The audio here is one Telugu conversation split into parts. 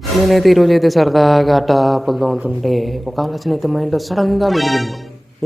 నేనైతే ఈరోజు అయితే సరదాగా అట్ట పుల్లు అవుతుంటే ఒక ఆలోచన అయితే మైండ్లో సడన్గా వెలిగింది.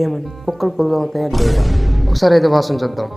ఏమని? కుక్కలు పొద్దు అవుతాయా లేదా ఒకసారి అయితే వాసన చూద్దాం.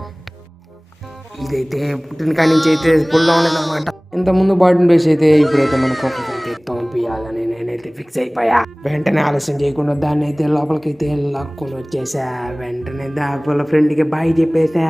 ఇదైతే పుట్టినకాయ నుంచి అయితే పుల్లు అవ్వలేదు ఇంత ముందు బాడీ బేస్ అయితే ఇప్పుడైతే మన కుక్కకైతే తోంపియాలని నేనైతే ఫిక్స్ అయిపోయా. వెంటనే ఆలస్యం చేయకుండా దాన్ని అయితే లోపలికైతే లాక్కొని వచ్చేసా. వెంటనే దా వాళ్ళ ఫ్రెండ్కి బాయ్ చెప్పేసా.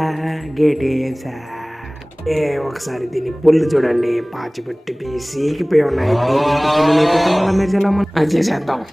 గేట్ వేసా ఏ ఒకసారి దీన్ని పుల్లు చూడండి. పాచి పెట్టి ఉన్నాయి. దీనికి అది చేసేద్దాం.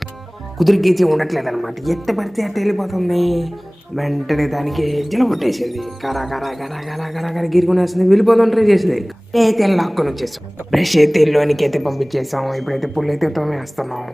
కుదిరికేసి ఉండట్లేదు అనమాట ఎట్ట పడితే అట్ట వెళ్ళిపోతుంది. వెంటనే దానికి జల కొట్టేసింది. కరా కరా కరా కరా కరా కరా గిరుకునేస్తుంది వెళ్ళిపోదాం ట్రై చేసింది. అయితే లాక్కొని వచ్చేసాం. బ్రష్ అయితే లోనికి అయితే పంపించేసాం. ఇప్పుడైతే పుల్లు అయితే తోమేస్తున్నాం.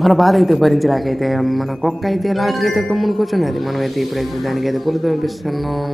మన బాధ అయితే భరించలేకైతే మన కుక్క అయితే లాస్ట్కి అయితే కొమ్ముని కూర్చున్నది మనం అయితే ఇప్పుడైతే దానికి అయితే పుల్లు తోపిస్తున్నాం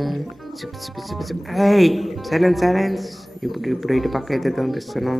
సైలెన్స్ సైలెన్స్ ఇప్పుడు ఇప్పుడు ఇటు పక్క అయితే తోపిస్తున్నాం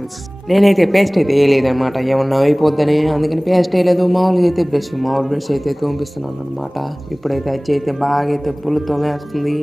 నేనైతే పేస్ట్ అయితే వేయలేదన్నమాట. ఏమన్నా అయిపోద్దని. అందుకని పేస్ట్ వేయలేదు. మామూలుగా అయితే బ్రష్ మామూలు బ్రష్ అయితే తోంపిస్తున్నాను అనమాట ఇప్పుడైతే వచ్చి అయితే బాగా అయితే పుల్లు తోమేస్తుంది.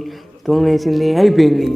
తోమేసింది. అయిపోయింది.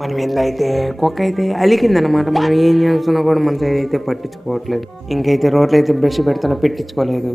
మనం ఏందైతే కుక్క అయితే అలిగిందనమాట మనం ఏం చేస్తున్నా కూడా మన సైడ్ అయితే పట్టించుకోవట్లేదు. ఇంకైతే రోడ్లు అయితే బ్రష్ పెడుతున్నా పెట్టించుకోలేదు.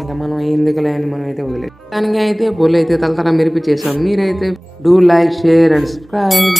ఇంకా మనం ఎందుకులే అని మనం అయితే వదిలేదు దానికి అయితే బుల్ అయితే తలతల మెరిపి చేసాం మీరైతే do like share and subscribe.